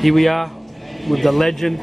Here we are with the legend,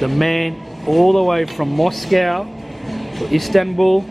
the man, all the way from Moscow to Istanbul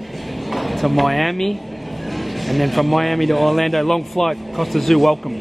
to Miami, and then from Miami to Orlando. Long flight. Kostya Tszyu, welcome.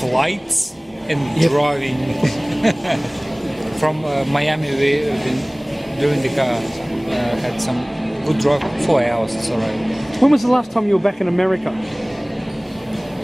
flights and Yep. driving. From uh, Miami, we have been doing the car. Uh, had some good drive, four hours. It's alright. When was the last time you were back in America?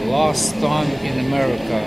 Last time in America,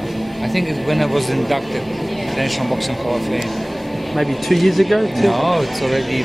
I think it's when I was inducted to the National Boxing Hall of Fame. Maybe two years ago? Two? No, it's already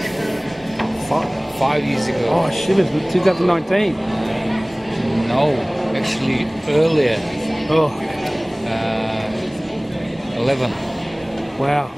Five. five years ago. Oh, shit, it was 2019. No, actually earlier, Oh, uh, 11. wow.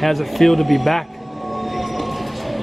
How's it feel to be back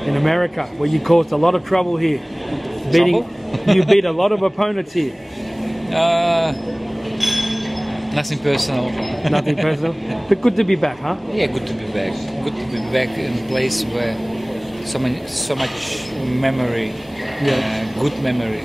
in America where you caused a lot of trouble here? Beating, you beat a lot of opponents here. Uh, nothing personal. Nothing personal, but good to be back, huh? Yeah, good to be back. Good to be back in a place where so many, so much memory, Yeah. uh, good memory.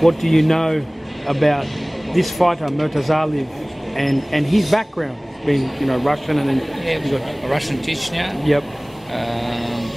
What do you know about this fighter, Murtazaliev, and and his background, being you know Russian and then Yeah, we got Russian Chechnya. yep, Um,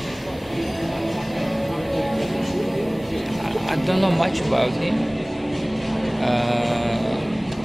I, I don't know much about him, uh,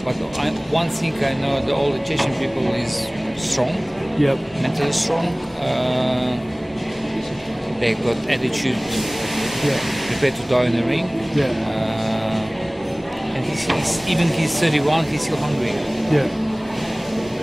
but I, one thing I know: the, all the Chechen people is strong, yep, mentally strong. Uh, they got attitude, yeah, prepared to die in the ring. yeah, Uh, and he's, he's even he's 31, he's still hungry. yeah.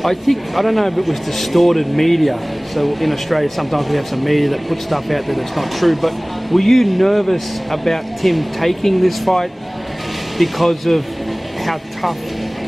I think I don't know if it was distorted media. So in Australia, sometimes we have some media that puts stuff out there that's not true. But were you nervous about Tim taking this fight because of how tough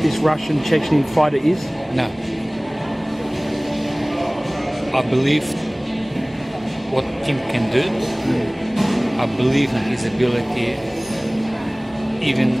this Russian Chechen fighter is? No. I believe what Tim can do. I believe in his ability. Even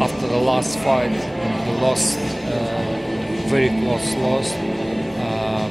after the last fight, he lost, uh, very close loss. Uh,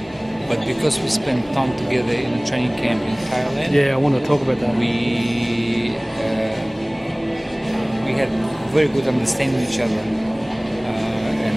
but because we spent time together in a training camp in Thailand, Yeah, I want to talk about that. we uh, we had very good understanding each other,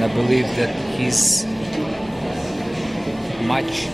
I believe that he's much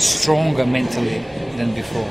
stronger mentally than before.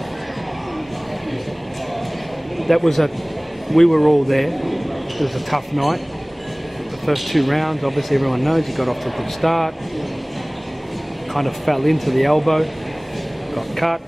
That was a. We were all there. It was a tough night. The first two rounds, obviously, everyone knows he got off to a good start. Kind of fell into the elbow, got cut.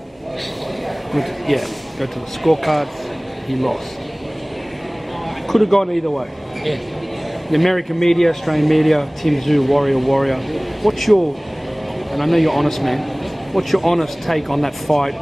Went to- yeah, go to the scorecards. He lost. Could have gone either way. Yeah. The American media, Australian media, Tim Tszyu, Warrior, Warrior. What's your, and I know you're honest, man. What's your honest take on that fight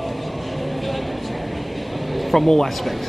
from all aspects?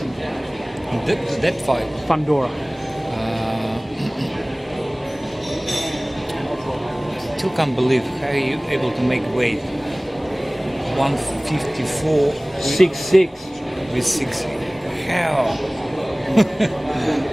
That, that fight, Fundora. still uh, can't believe how you able to make weight 154 Six six. with 60. How?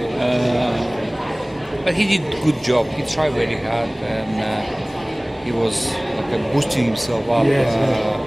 uh, but he did good job. He tried very hard and uh, he was like uh, boosting himself up. Yes, uh,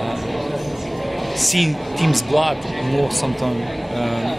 uh, seeing Tim's blood more sometimes. Uh,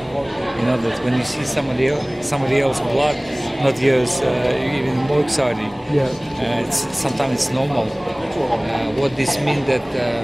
you know that when you see somebody else, somebody else's blood, not yours, uh, even more exciting. Yeah. Uh, it's, sometimes it's normal. Uh, what this means that uh,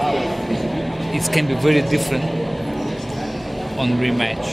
uh, it can be very different on rematch,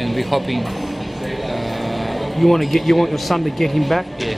and we're hoping, uh, You want to get. You want your son to get him back. yeah,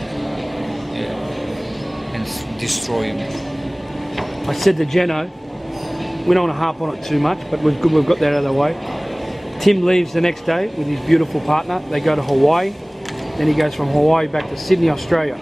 yeah, and destroy him. I said to Jeno, we don't want to harp on it too much, but we've, we've got that out of the way. Tim leaves the next day with his beautiful partner. They go to Hawaii. Then he goes from Hawaii back to Sydney, Australia.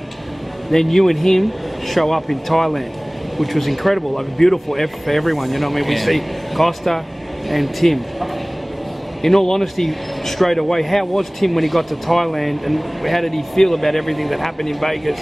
Then you and him show up in Thailand, which was incredible, like a beautiful effort for everyone. You know what I mean? We Yeah. see Kostya and Tim. In all honesty, straight away, how was Tim when he got to Thailand, and how did he feel about everything that happened in Vegas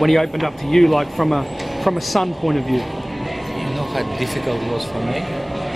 when he opened up to you, like from a from a son point of view? You know how difficult it was for me.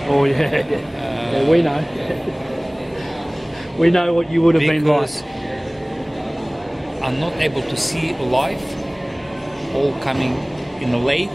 Oh yeah, yeah, we know. we know what you would have been like. I'm not able to see live, all coming in late,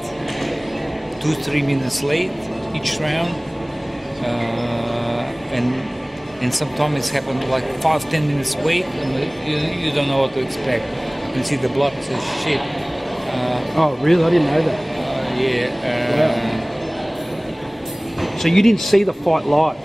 two three minutes late each round, uh, and and sometimes it's happened like five ten minutes wait, and you, you don't know what to expect. You can see the blood says shit. Uh, Oh, really? I didn't know that. uh, yeah. Uh, So you didn't see the fight live?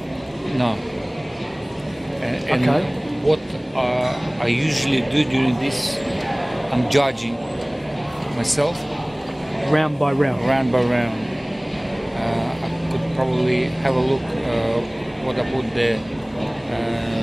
No. And, and Okay. what uh, I usually do during this, I'm judging myself round by round. round by round. Uh, probably have a look uh, what I put there. Uh,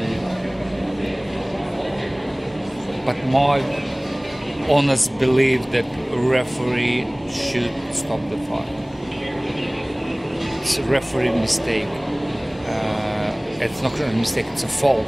but my honest belief that referee should stop the fight. It's a referee mistake. Uh, it's not a mistake. It's a fault.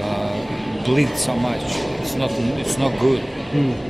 Uh, bleed so much. It's not. It's not good.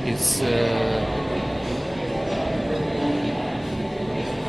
It's.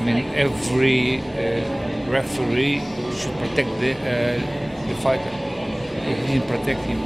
I mean, every uh, referee should protect the uh, the fighter. He didn't protect him,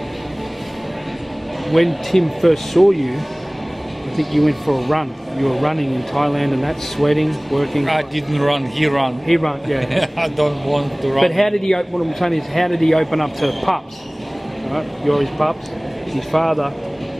When Tim first saw you, I think you went for a run. You were running in Thailand and that, sweating, working. I didn't run. He ran. He ran, yeah. I don't want to run. But how did he open? What I'm saying is, how did he open up to pups? Right? You're his pups. His father.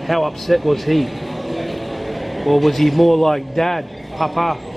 How upset was he? Or was he more like, Dad, Papa?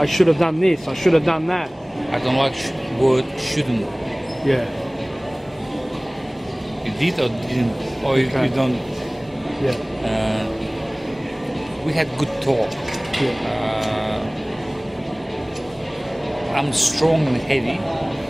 I should have done this. I should have done that. I don't like sh- word shouldn't. Yeah, You did or didn't, or you, Okay. you don't. yeah, Uh, we had good talk. yeah. Uh, I'm strong and heavy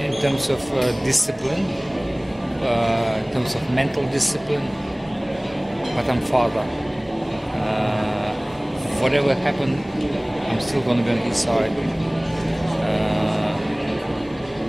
in terms of uh, discipline, uh, in terms of mental discipline, but I'm father. Uh, whatever happened, I'm still gonna be on his side. Uh,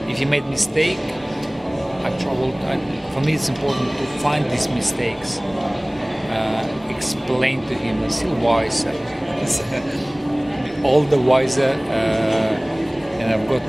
if he made mistake, I traveled. I, for me, it's important to find these mistakes, uh, explain to him, and still wiser, all the wiser, uh, and I've got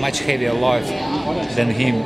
much heavier life than him.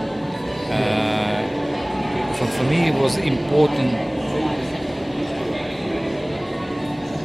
Uh, for, for me, it was important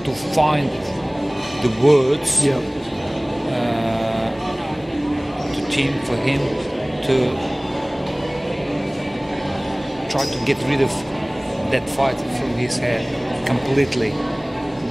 to find the words yeah. uh, to Tim for him to try to get rid of that fight from his head completely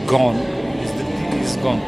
gone. He's, he's gone.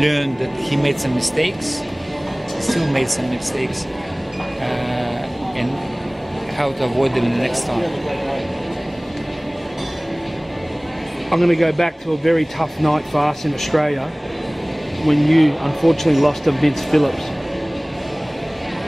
Learn that he made some mistakes he still made some mistakes uh, and how to avoid them the next time I'm going to go back to a very tough night for us in Australia when you unfortunately lost to Vince Phillips.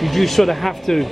Did you sort of have to?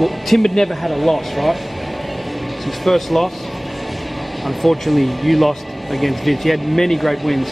Well, Tim had never had a loss, right? It's his first loss. Unfortunately, you lost against Vince. You had many great wins,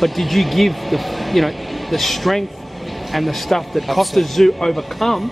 but did you give the, you know, the strength and the stuff that Kostya Tszyu overcome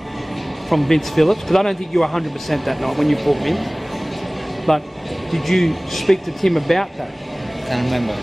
from Vince Phillips? Because I don't think you were 100% that night when you fought Vince. But did you speak to Tim about that? I can't remember.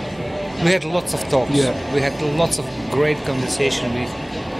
We had lots of talks. Yeah. We had lots of great conversation. We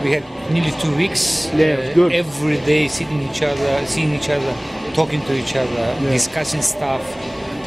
we had nearly two weeks. Yeah, it was uh, good. Every day, sitting each other, seeing each other, talking to each other, discussing stuff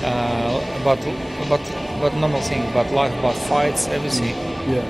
uh, about about about normal things, about life, about fights, everything. Yeah.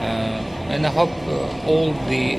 Uh, and I hope uh, all the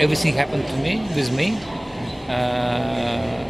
everything happened to me with me uh,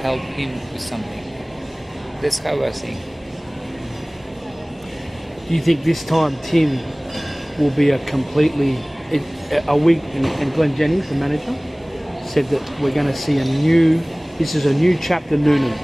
help him with something. That's how I think. Do you think this time Tim will be a completely a week and, and Glenn Jennings, the manager, said that we're going to see a new. This is a new chapter, Noonan,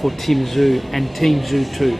for Tim Tszyu and Team Tszyu too.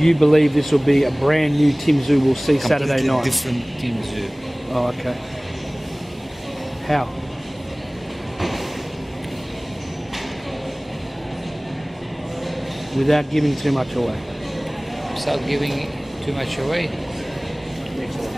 You believe this will be a brand new Tim Tszyu we'll see Saturday night? different teams. uh, Oh, okay. How? Without giving too much away. without giving too much away.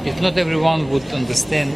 If not everyone would understand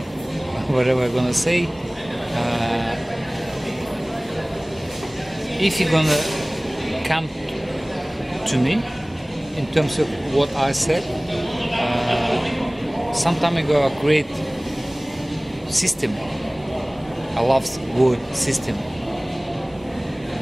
whatever I'm gonna say, uh, if you're gonna come to me in terms of what I said, uh, some time ago I create system. I love word system.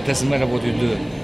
Doesn't matter what you do.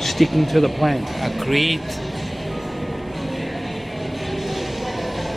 Sticking to the plan. I create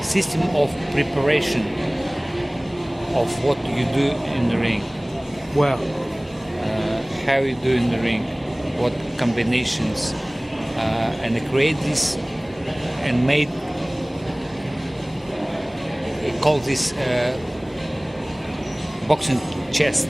system of preparation of what you do in the ring, Wow. how you do in the ring, what combinations, uh, and create this and made call this uh, boxing chest,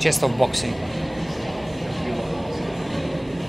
chest of boxing.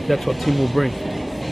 That's what Tim will bring.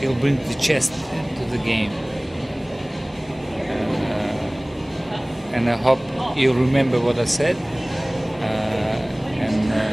He'll bring the chest to the game. Uh, and I hope you remember what I said uh, and uh,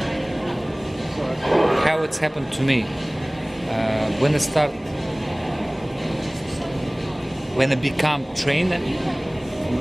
how it's happened to me. Uh, when I start, when I become trainer,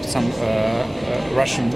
some uh, Russian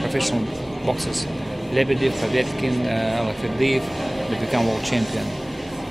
professional boxers, Lebedev, Povetkin, uh, Alafedev, they become world champion.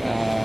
Uh,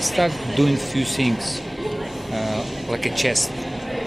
I start doing few things uh, like a chest.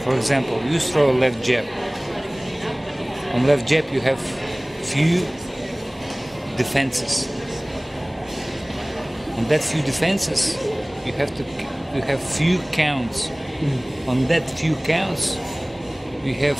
For example, you throw a left jab. On left jab, you have few defenses. On that few defenses, you have to you have few counts. On that few counts, you have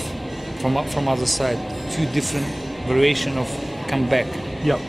from up from other side few different variation of comeback Yep.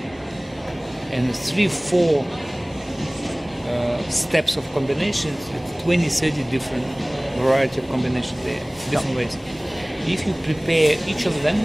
and three, four steps of combinations, it's 20, 30 different variety of combinations there, different ways. If you prepare each of them,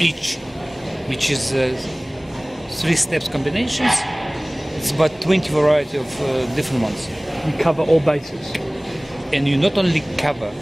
each, which is uh, three steps combinations, it's about 20 variety of uh, different ones. You cover all bases. And you not only cover,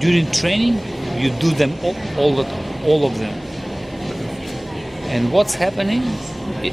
during training, you do them all, all, the, all of them. And what's happening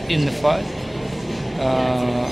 in the fight? Uh,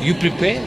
you prepare,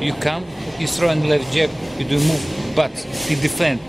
you come, you throw in left jab, you do move, but you defend.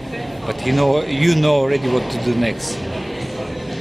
But you know, you know already what to do next,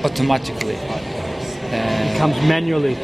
automatically. And It comes manually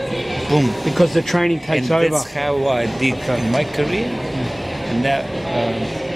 Boom. because the training And takes over. that's how I did in my career. And that um,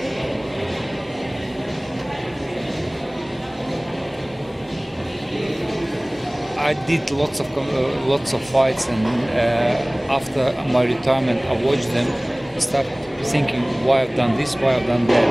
I did lots of uh, lots of fights, and uh, after my retirement, I watched them. I start thinking why I've done this, why I've done that,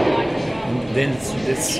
and then it's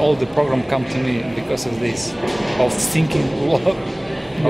all the program come to me because of this, of thinking a lot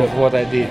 of what I did.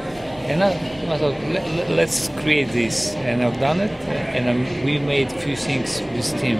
And I, I thought, let, let's create this, and I've done it, and um, we made a few things with team.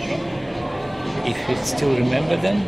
If you still remember them,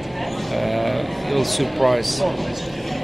uh, you'll surprise.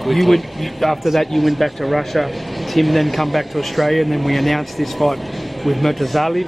Quickly. You went you, after that. You went back to Russia. Tim then come back to Australia, and then we announced this fight with Murtazaliev.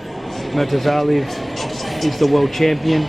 Murtazaliev is the world champion.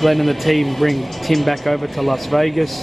Glenn and the team bring Tim back over to Las Vegas.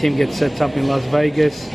Tim gets set up in Las Vegas.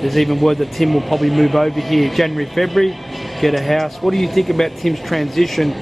There's even word that Tim will probably move over here January, February, get a house. What do you think about Tim's transition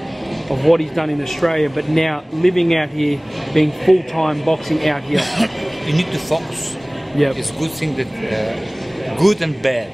of what he's done in Australia, but now living out here, being full-time boxing out here? you need to focus. Yeah. It's good thing that uh, good and bad.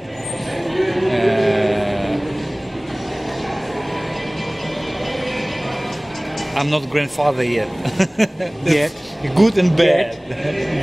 Uh, I'm not grandfather yet. Yet. good and bad.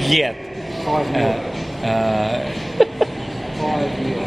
Yet. Five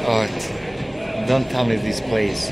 Oh, don't tell me this place.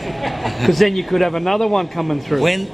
Because then you could have another one coming through. When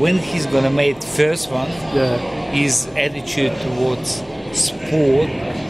when he's gonna make first one, Yeah. His attitude towards sport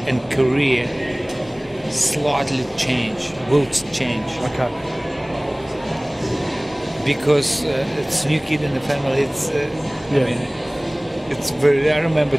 and career slightly change, will change Okay. because uh, it's new kid in the family. It's uh, Yeah. I mean, it's very. I remember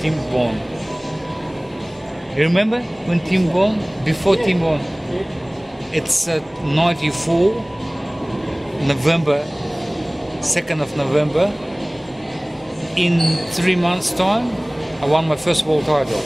Tim born. You remember when Tim born? Before Tim born, it's uh, '94, November, second of November. In three months' time, I won my first world title.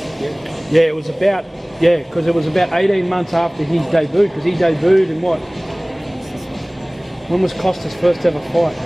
Yeah, it was about yeah, because it was about 18 months after his debut. Because he debuted in what? When was Kostya's first ever fight?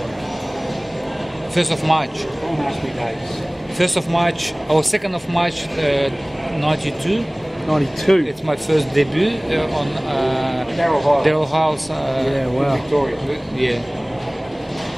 First of March. Don't ask. First of March, or second of March, uh, '92. 92. It's my first debut uh, on uh, Daryl Hall. Darrell Hiles. Uh, yeah, wow. Victoria. Yeah.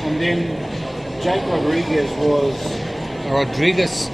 And then Jake Rodriguez was Rodriguez,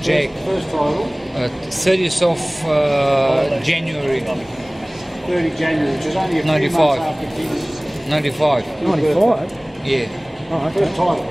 Jake. first, first title. Uh, 30th of uh, January 30 January, which is only a few 95. months after King's 95. 95. Yeah. Oh, okay. first title.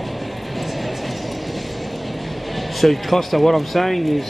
So Kostya, what I'm saying is,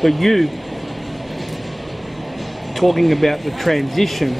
for you, talking about the transition,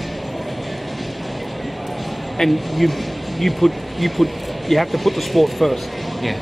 and you you put you put you have to put the sport first, Yeah.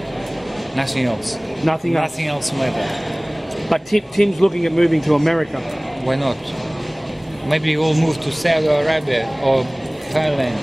Nothing else. nothing else. Nothing else matter. But Tim, Tim's looking at moving to America. Why not? Maybe we'll move to Saudi Arabia or Thailand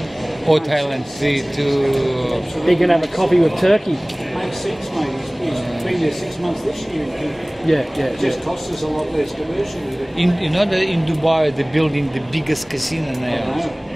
or Thailand to, to He can have a coffee with Turkey. Makes sense, mate. He's, he's been there six months this year. Yeah, yeah, It just yeah. costs us a lot less commercially. in you know that in Dubai they're building the biggest casino I now.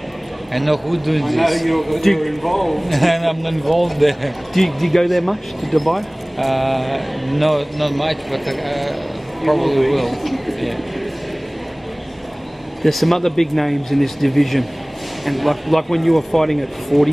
Know, I know who doing I know you're, Do- you're involved. and I'm not involved there. Do you, do you go there much to Dubai? Uh, no, not much, but uh, probably will. Yeah. There's some other big names in this division, and like like when you were fighting at 40,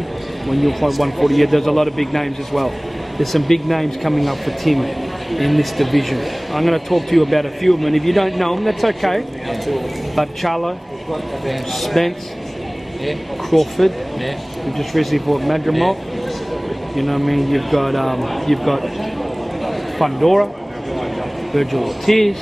when you were fighting 140, yeah, there's a lot of big names as well. There's some big names coming up for Tim in this division. I'm going to talk to you about a few of them, and if you don't know them, that's okay. But Charlo, Spence, Yeah. Crawford, Yeah. who just recently fought Madrimov. You know what I mean? You've got um, you've got Fundora, Vergil Ortiz.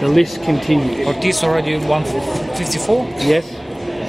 The list continues. Ortiz already 154. Yes,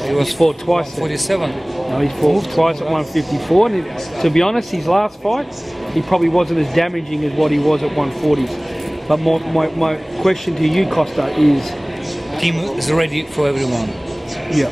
He was he's fought twice. 47. No, he fought twice at 154. And it, to be honest, his last fight, he probably wasn't as damaging as what he was at 140s. But my, my, my question to you, Kostya, is Tim is ready for everyone. yeah,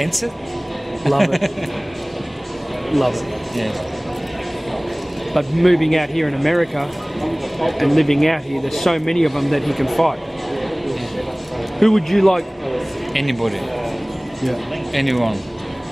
Answer? love it. love it. Yeah. But moving out here in America and living out here, there's so many of them that he can fight. Who would you like? Anybody, Yeah. anyone.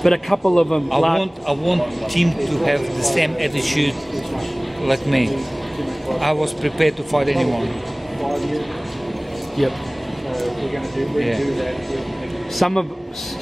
But a couple of them. I want I want Tim to have the same attitude like me. I was prepared to fight anyone. Yep. We're going to do, redo Yeah. Some of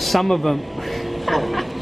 some of them.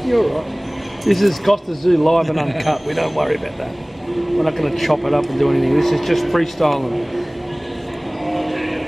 You're right. This is Kostya Tszyu live and uncut. We don't worry about that. We're not going to chop it up and do anything. This is just freestyling.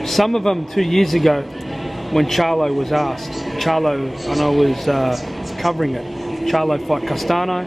Some of them two years ago, when Charlo was asked, Charlo, and I was uh, covering it. Charlo fought Castano.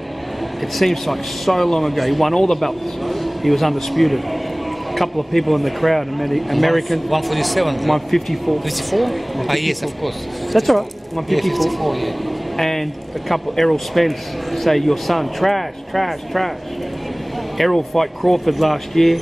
It seems like so long ago. He won all the belts. He was undisputed. A couple of people in the crowd, Ameri- American, 147. 154. 54? Ah, yes, of course. That's all right. Yeah, 154. 54, yeah. and a couple Errol Spence say your son trash, trash, trash. Errol fight Crawford last year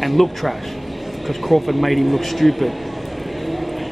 and look trash because Crawford made him look stupid.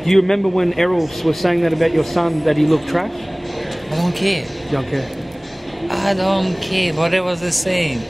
Do you remember when Errol was saying that about your son that he looked trash? I don't care. You don't care. I don't care. Whatever they're saying.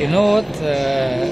You know what? Uh,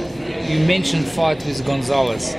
you mentioned fight with Gonzalez.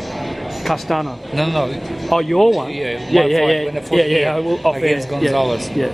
Castano. No, no. Oh, your one? Yeah, yeah, my yeah, fight yeah, when I fought yeah, yeah. I will- off against yeah, Gonzalez. Yeah.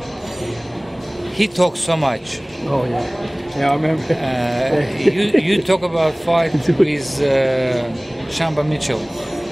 He talks so much. Oh yeah. Yeah, I remember. Uh, you you talk about fight with uh, Sharmba Mitchell,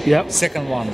yep. second one.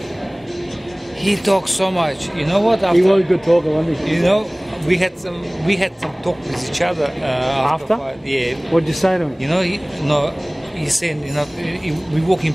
He talks so much. You know what? He was a good talker, wasn't he? you know, we had some we had some talk with each other uh, after. After? Fight. Yeah. What'd you say to him? You know, he, no, he's saying, you know, he- we walking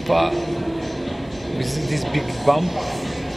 this big bump.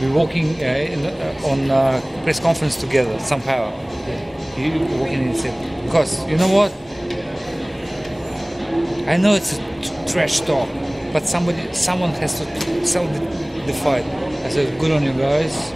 We're walking uh, in, uh, on uh, press conference together somehow. He walking and said, because you know what? I know it's a trash talk, but somebody, someone has to sell the, the fight. I said, good on you guys.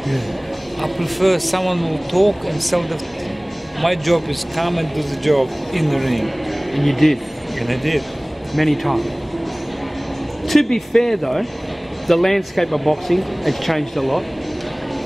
I prefer someone will talk and sell the. My job is come and do the job in the ring, And you did. and I did. many times. To be fair though, the landscape of boxing has changed a lot.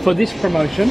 For this promotion,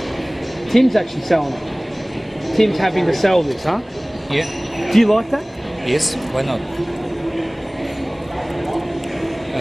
Tim's actually selling it. Tim's having to sell this, huh? Yeah. Do you like that? Yes. Why not?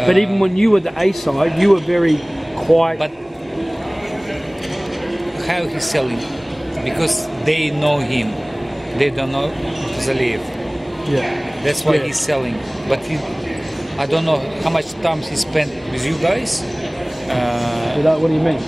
but even when you were the A side, you were very quiet. But how he's selling? Because they know him. They don't know Zalev. yeah. That's why Yeah. he's selling. But he, I don't know how much time he spent with you guys. Uh, that- what do you mean?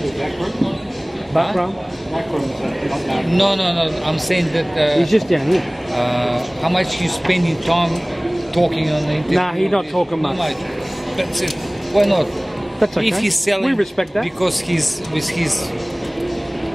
Background? Background? no, no, no. I'm saying that uh, He's just down here. uh, how much you spend spending time talking on the internet? Nah, he not talking Not much. That's it. Why not? That's okay. If he's selling, we respect that. because he's with his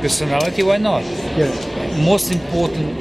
personality. Why not? yeah. Most important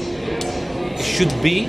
should be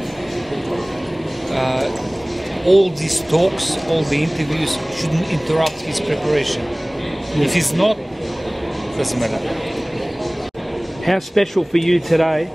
uh, all these talks, all the interviews shouldn't interrupt his preparation. If he's not, doesn't matter. How special for you today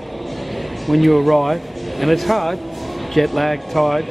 when you arrive, and it's hard, jet lag, tired.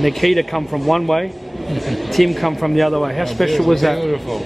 Nikita come from one way, Tim come from the other way. How oh, special was that? Beautiful.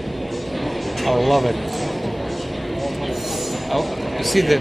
I love it. I, you see that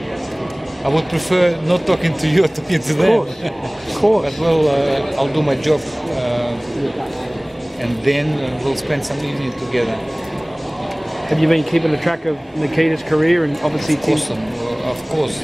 I would prefer not talking to you or talking to Of them. course, of course. But well, uh, I'll do my job, uh, and then uh, we'll spend some evening together. Have you been keeping a track of Nikita's career and obviously Tim's? Awesome, uh, of course.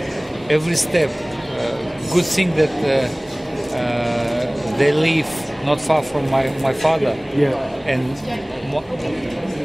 Every step. Uh, good thing that uh, uh, they live not far from my, my father, Yeah, and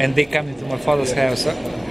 and they come into my father's house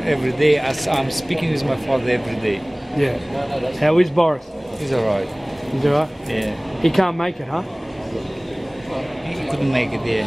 every day. As I'm speaking with my father every day. Yeah. How is Boris? He's alright. He's alright. Yeah. He can't make it, huh? He couldn't make it there.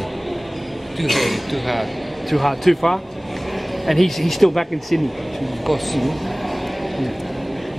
Too heavy, too hard. Too hard, too far. And he's he's still back in Sydney. Of course,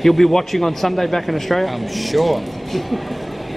He'll be watching on Sunday back in Australia. I'm sure.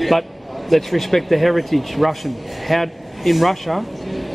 But let's respect the heritage, Russian. How in Russia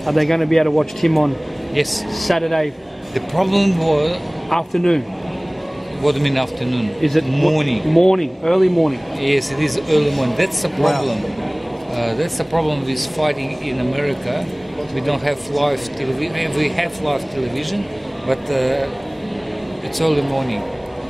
are they going to be able to watch Tim on Yes. Saturday The problem was, afternoon? What do you mean afternoon? Is it morning? Morning, early morning. Yes, it is early morning. That's the Wow. problem. Uh, that's the problem with fighting in America. We don't have live television. We have live television, but uh, it's early morning.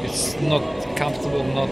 It's not comfortable. Not.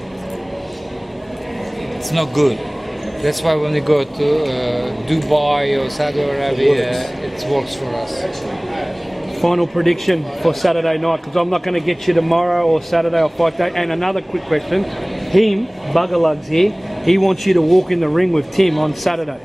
It's not good. That's why when we go to uh, Dubai or Saudi Arabia, it works for us. Final prediction for Saturday night because I'm not going to get you tomorrow or Saturday or fight day. And another quick question: Him, Buggerlugs here. He wants you to walk in the ring with Tim on Saturday.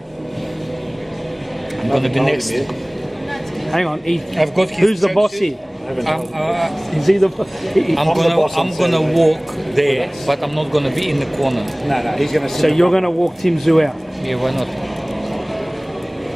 I'm going to be next. Hang on, he, I've got who's the boss tracksuit. here? I'm, uh, Is he the? he- I'm I'm the gonna boss I'm gonna Saturday. walk there, but I'm not gonna be in the corner. No, no, he's going to sit. so you're front. going to walk Tim Tszyu out. Yeah, why not?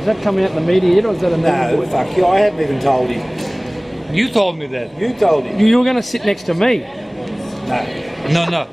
Is that coming out in the media yet, or is that a No, fuck you. I haven't even told him. You told me that. You told him. You're going to sit next to me. No. No, no.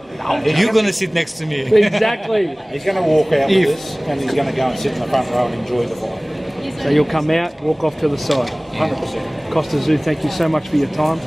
You're gonna sit next to me. Exactly. He's going to walk out If- with us and he's going to go and sit in the front row and enjoy the fight. so you'll come out, walk off to the side. 100%. Kostya Tszyu, thank you so much for your time.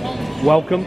Welcome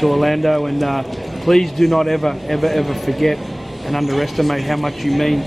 to Orlando, and uh, please do not ever, ever, ever forget and underestimate how much you mean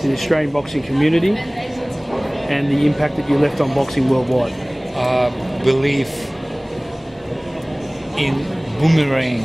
to the Australian boxing community and the impact that you left on boxing worldwide. Uh, believe in boomerang.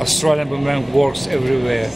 Australian boomerang works everywhere.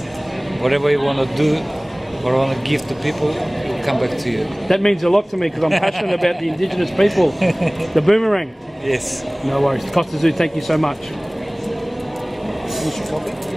Whatever you want to do, or want to give to people, it will come back to you. That means a lot to me because I'm passionate about the Indigenous people. The boomerang. Yes. No worries. Kostya Tszyu, thank you so much. Finish your coffee?